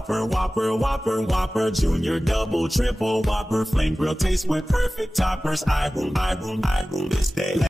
Whopper, Whopper, Whopper, Whopper, Junior, Double, Triple, Whopper, Flame Grill taste with perfect toppers. I boom, I boom, I boom this day.